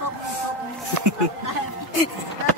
何ですか?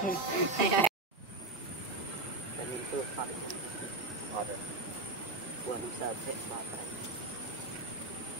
តែមានទូផាត់អត់គួរនឹងសារទេបាទ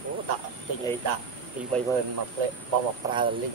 អូដាក់ចេញលេខដាក់ពី30000មកផ្លែបោះមកប្រើលីង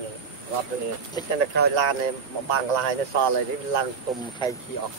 រត់ទៅតិចតែក្រោយឡាននេះមកបាំងឡាយទៅសល់ហើយនេះឡើងទុំខែជីអស់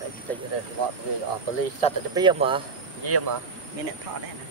តែតិចតែរត់វាអស់ប៉ូលីសសត្វតែពីមកយាមមានអ្នកថតដែរណា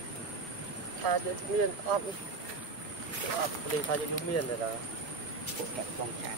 ថាយើងមានអត់អត់ប៉ូលីសថាយើងមានទេណា ពួកអ្នកចងចាំ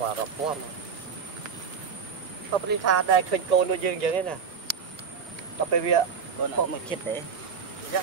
បាទរកព័ន្ធក៏ព្រលីថាដែរឃើញកូនដូចយើងអញ្ចឹងឯណាដល់ពេលវាពួកមកចិត្តទេចា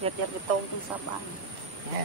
ទៀតទៀតវាតូចទៅសបបានណា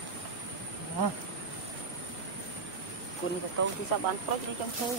គុណទៅតូចទៅសបបានប្រុចនេះចង់ឃើញ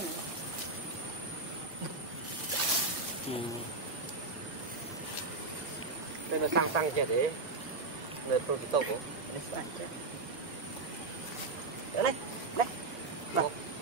ទៅនៅសាំងសាំងចិត្តទេនៅព្រោះទៅតូចហ្នឹងស្អាតចិត្ត tàu đấy đấy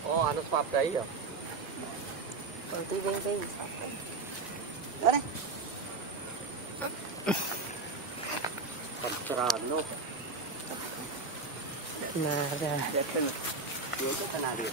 Ồ, anh nó swap đấy rồi. còn tí viên viên đó đấy Còn trà nó mà ra. Đẹp thế này. Yếu cái nào được.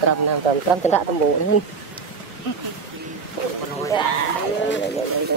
trăm năm trăm trăm chân đã tâm bộ nên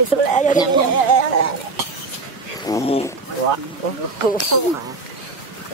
sức lẽ cho đi cũng không mà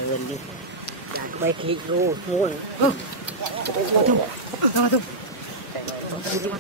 gần đi bay khí gu muôn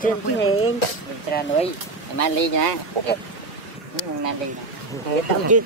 trên cái này ra núi mang ly nha mang ly nè tao chứ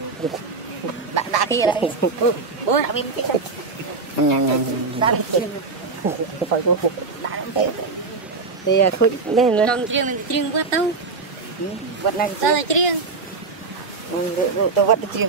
đã đã kia đấy bữa đã bên kia nhằng nhằng đã bên kia đã bên kia thì khuyết trong riêng riêng quá tao vật này sao lại riêng tôi vật được chưa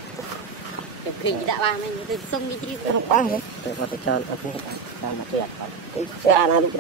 đã ba mình từ sông đi chứ không băng đấy tôi vật được cho ở đây sao mà chết cái xa nào được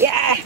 yeah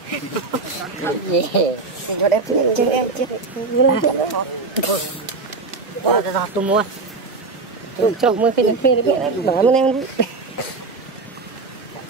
yeah đẹp chứ chứ chứ cái rồi tôi mua cho mưa cái phê đấy biết mà em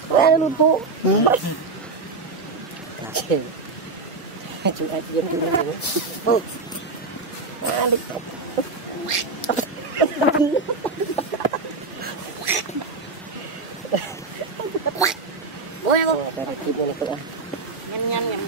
ra luôn phố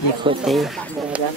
một khối tí ra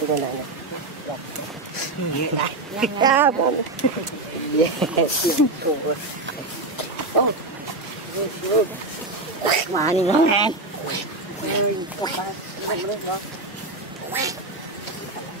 đi con này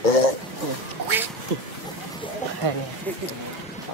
à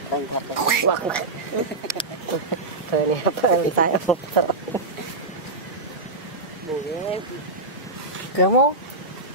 con yes mà đi thôi nè Apa saya foto. Boleh.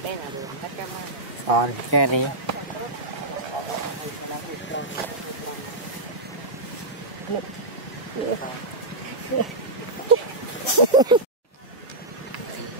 Là được cắt cam cái đi.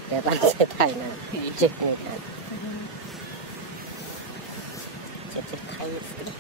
Để bắt xe thay nè. Chết này. Chết chết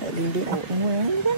thay. Đi đi đâu cũng muốn đó.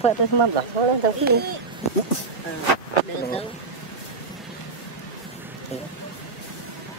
Phải tới mâm rồi, thôi lên tao đi. Đưa tới.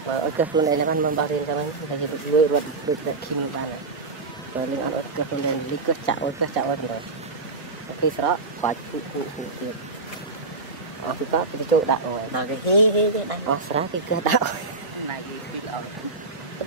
ở cái phương này là bạn mang bao tiền cho mình là hiệp được được được được khi mình bán rồi mình ở cái phương này lý cái chạo cái chạo rồi khi sau đó phải phụ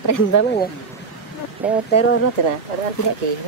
phụ phụ phụ lewat teror lo tena orang tidak kayak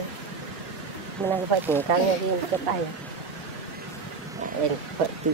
menang fight nih kalian di kota ya ini pergi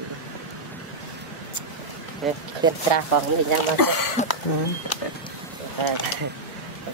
kong ini jangan masuk.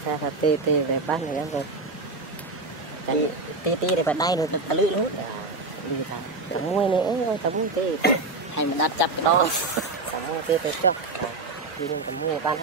Saya satu itu lepas nih kan rồi. Thì tí để vào đây rồi ta lưỡi luôn. Đi sao? Tao mua này ấy rồi tao mua tí. Hay đặt chắp cái đó. Tao mua cho. Đi nên tao mua ban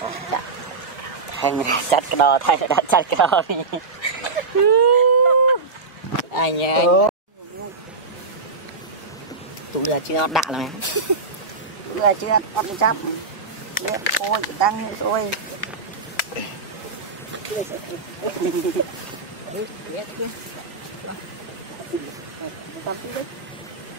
thôi. Mình đặt chặt cái đó, thay đặt chặt cái đó đi. Anh anh. Tủ lửa chưa đạ rồi mày. Là chưa ăn chấp. Lihat ôi tăng rồi.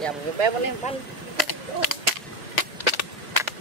Dầm cái bé vẫn em bắn. Đâu tên nào, đâu tên nó tắt ra đây. Anh thấy cái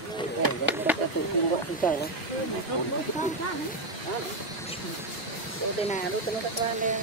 này.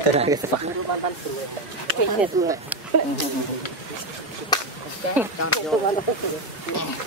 Tenaga sepak. Kayaknya semua.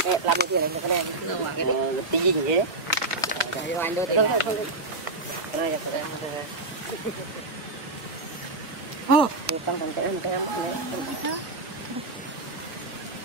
Eh, lama dia lagi kena. gì mà cái Eh, tinggi je. Jadi đâu tên nào. Kena ya, kena. Oh, utang sampai kan kayak mana?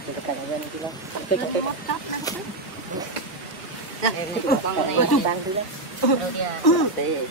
Untuk kalian nanti lah. Capek capek. Con này. Bang tu lah. Đâu kia. Teh.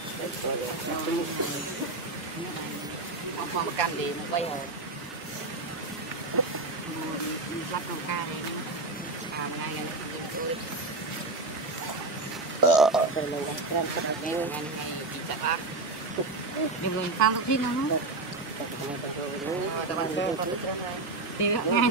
Ông phong canh thì nó quay rồi. Lắp con ca này. À mà ngay ngay Terlalu keren keren. ngay ngay ngay chị chắc bác. Đừng người sang thông tin không? Teman saya pada Tidak ngay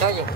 cho em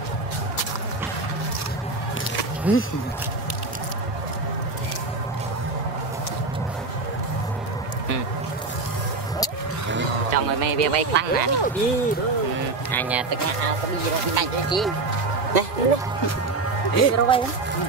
cho người mẹ bia bay khăn nè đi anh nhà tức ngã tao đi ra cái cái chi đi rồi vậy đó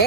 chị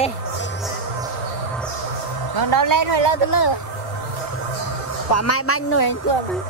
con đâu lên rồi lên từ lơ quả mai banh rồi anh cường.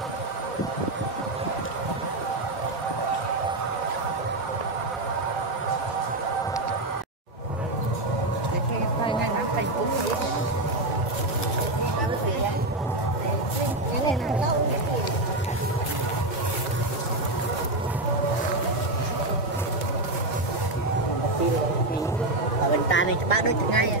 cái ngay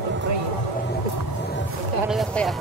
cho đưa tè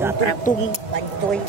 cho ta tung bánh tôi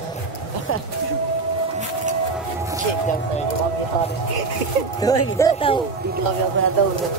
chuyện đồng này con với con đấy tôi rất đâu đi con với con đâu rồi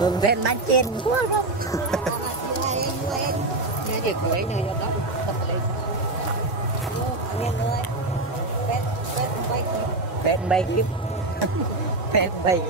đường ven bán trên quá đó Hãy subscribe cho kênh Ghiền Mì Gõ Để không bỏ lỡ những video hấp dẫn 80 80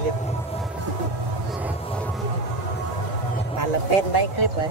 Bà là 80 clip vậy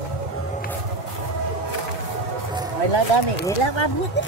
mày lấy đó này nghĩ lắm anh biết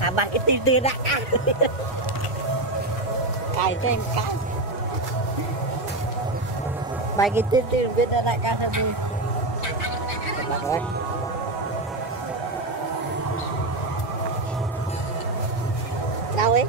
Abang itu tidak kan cài cho em cái. Bài cái tên tên biết đã đã cài đi Bác ơi. Đâu ấy.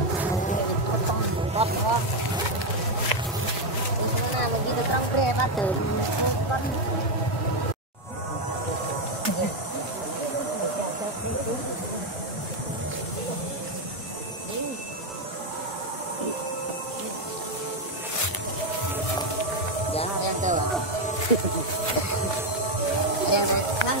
Nang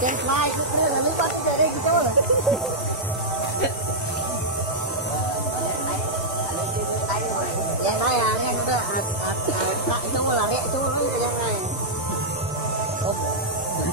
trên slide itu là mới bắt được đây gitu. Yang này à, yang đó à, à, tại là yang này. Không,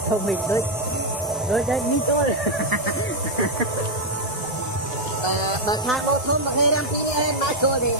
không mình đấy đối đấy mi tôi bà Bà thang cô thông bà hai năm kia, lên ba chỗ thì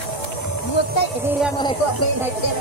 mua tách thì ra ngoài có cái này kia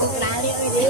cũng đá đi ơi đi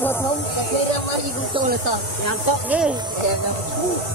bộ thông cái kia ra mà đi cũng tôi là sao làm cọ đi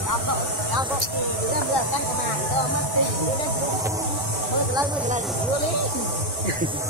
làm cọ làm cọ kita belakang kemana kalau mati thôi lấy selalu lần dua lagi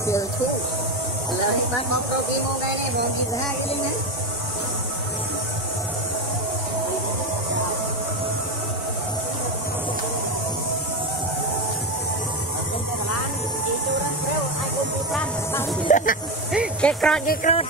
chưa thu lấy bạn mong câu đi mong đây này mong gì hai cái គេក្រត់គេក្រត់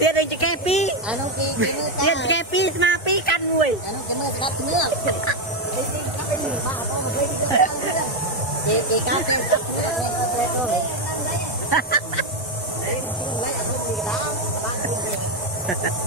ទៀតដូចចកេះពីរអានោះពីរទៀតចកេះពីរស្មើពីរកាត់មួយអានោះគេមើលស្បាត់គ្នាគេគេកាត់គេកាត់គ្នាទៅទៅហាហាហា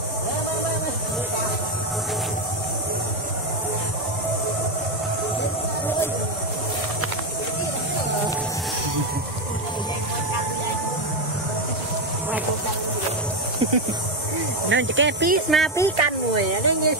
นั่นจะแก้ปีสมาปีกันหน่วยอะไรเงี้ย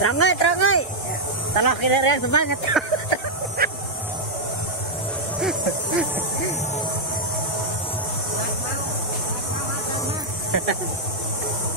ตรงไงตรงไงตลอดกินเรื่องสมัคร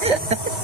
Hahaha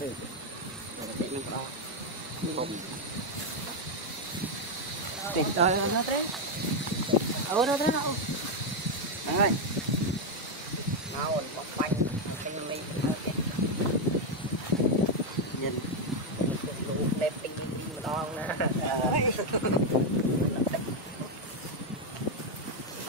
đây Cái nó đó. Tìm tới nó thế. Ở đâu? Ơi. nào bọc ly lũ đẹp tinh đi mà đo nè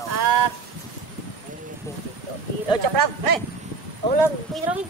À. Ở chập đâu? Đây. Ô lần, đi đâu đi.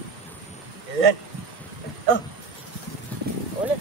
lên Ô lên.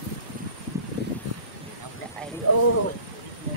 Lại đi ô.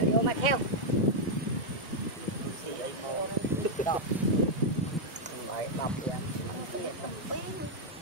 Đi ô mà theo. Đó. mày đọc kìa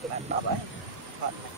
bạn đọc ấy Phật này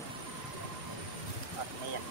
Phật miền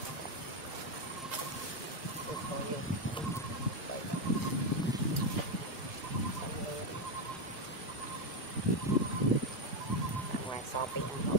ngoài so với ăn họ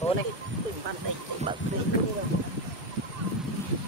bố này từng ban đây để bận đi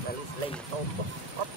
Và lúc lên là tôm bọc bọc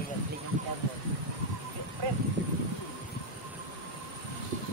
liền đi ăn rồi Phép.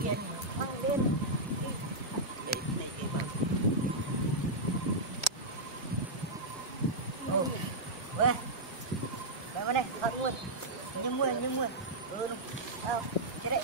Tiền tăng lên Để đi cái mà Ồ. 喂. Cái bên này, thật luôn. Nhưng mua, nhưng mua. Ừ. Đâu, thế đấy.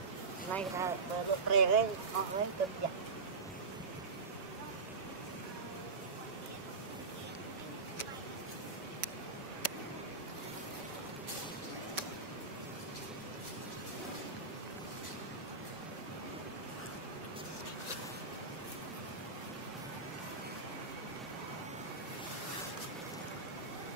ថ្ងៃក្រោយបើលោកព្រែកវិញអស់វិញទៅយ៉ា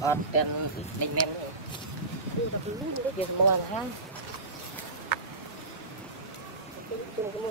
ọt trên mình men Đi tập đi, đi tập mò là ha. Cái cái cái mò.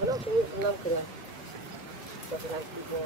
Nó cái năm cửa. Tập làm gì nè.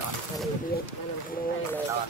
Anh làm gì? Anh làm gì ngay này. đọt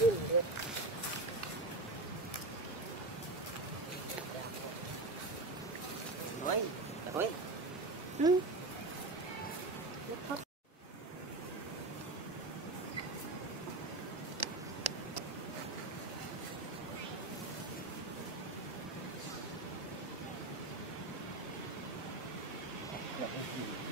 Ừ, đuối đuối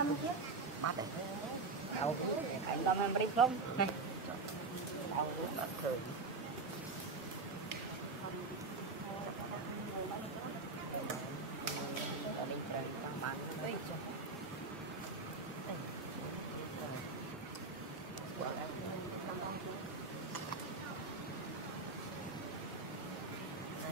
cam chứ mắt đấy đau anh đâm em đi không? Đau mắt thường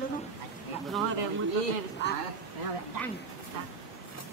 luôn nói để muốn cho em tăng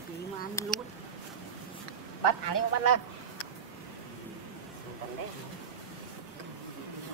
chỉ mà ăn lút, bắt à đi bắt lên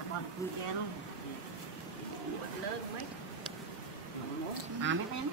còn cúi kia luôn lớn mấy à mấy em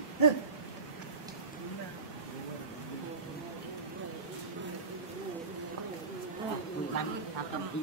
cúi bắn thắp tâm đi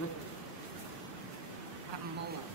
cầm mô con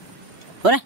bữa đây.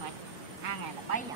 Mày, hai ngày là bấy giờ.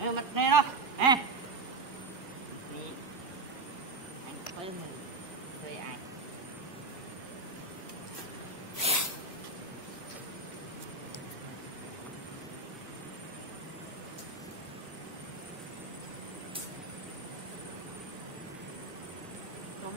Ê, mặt này đó. Ê. Đi. Anh thuê mình. Thuê ai?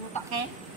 Không tắt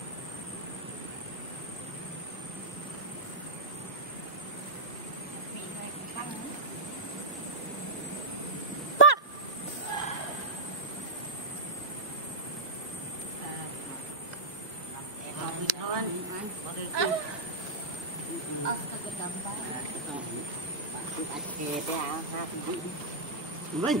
Vinh.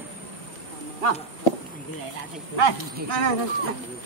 Ngon. Người này này này.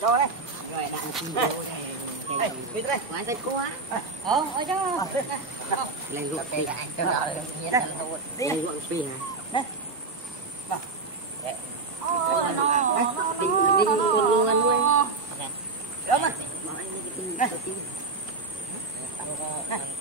Cho đây. rồi đã thành Đây, đi đây. Ngoài sạch quá. Ờ, ở cho. Lên ruột đi. Lên này. Ồ, nó. Đi đi con luôn ăn luôn. Đó mà.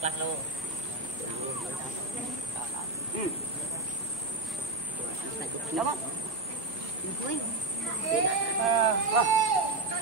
Lắc luôn. Đó mà.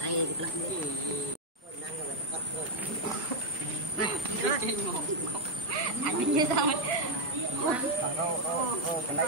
Ai lắc gì? Anh biết như sao?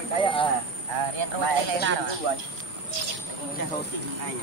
Cái cái à. À, Đây đây là lên làm rồi. Cha hồ sinh này nhỉ.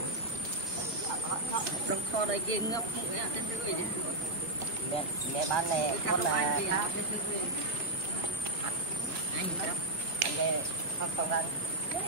Trong kho đây kia ngập mũi à, trên dưới chứ. Mẹ mẹ bán này con là anh đây không không ăn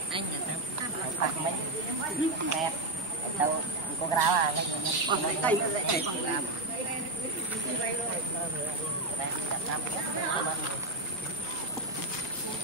Anh phạt mấy đẹp đâu cô ráo à lấy Còn lấy tay lại chạy không làm. Mình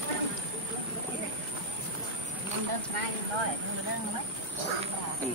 đơn sai rồi,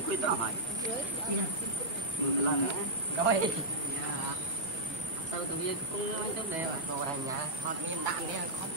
quyết đó hỏi. rồi Tao tự nhiên cũng nói trong đề cô thành nhà họ miên đạn đi có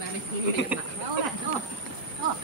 Mà đi cứ đi mặt đó là thôi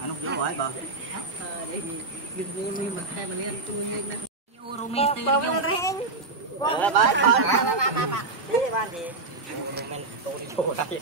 Anh không đó hỏi bà. Để mình đừng vô mình hai mình lên tôi nhanh lắm. Eurome từ Bông Ờ, bớt con. Đi ba đi Mình tôi đi vô đây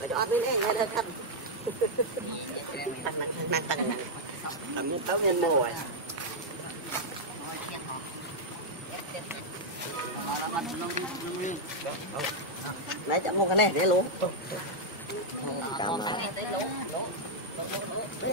Mày cho đi đi, nghe được không? Tăng tăng tăng tăng tăng như tao nhân mồ à. Lấy chậm một cái này để luôn Không thôi.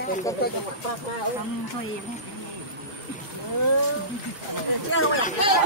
Rồi lên tiếp Cái không cái không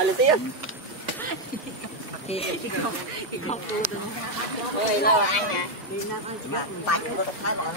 tôi Ôi, lâu ăn nè. Bạch có được hai lần.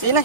Xin này.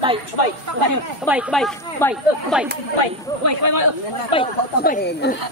Bảy, bảy, bảy, bảy, bảy, bảy, bảy, bảy, quay quay mọi bảy,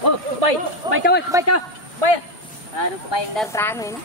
bảy, bảy, bảy cho ơi, bảy cho, bảy. À, nó bay đơn sáng này nữa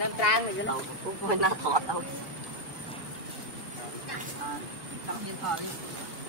năm trang rồi chứ nó cũng quên nó thọt đâu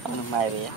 hôm nay vậy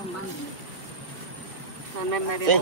hôm nay vậy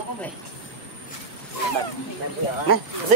nè gì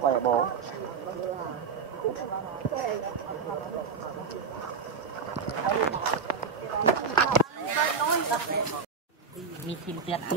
quay bố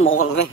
mồ này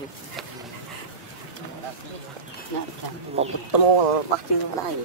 một tâm mồ bác chưa đây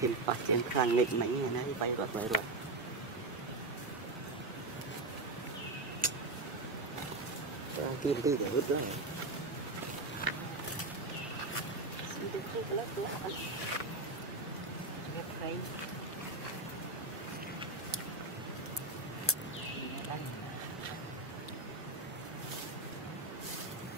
tìm bác trên khăn nghịch mảnh này này bay bác lại rồi kia đi để hút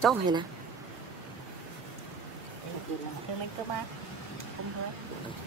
cháu hay nè.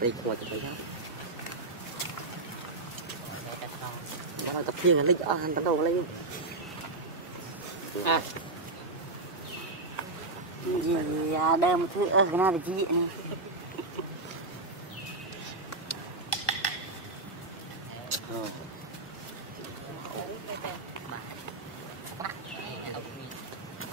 Đây qua cho thấy nhá. Nó là tập thiên là lấy anh tắm đầu lấy. À. يا دام تي اغنا دي.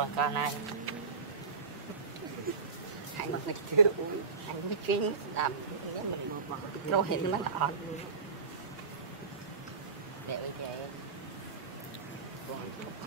រស់កាលណាអញមកមកជឿអញមកជិញស្ដាប់ខ្ញុំមិនមកបងត្រូវហេតុមិនអត់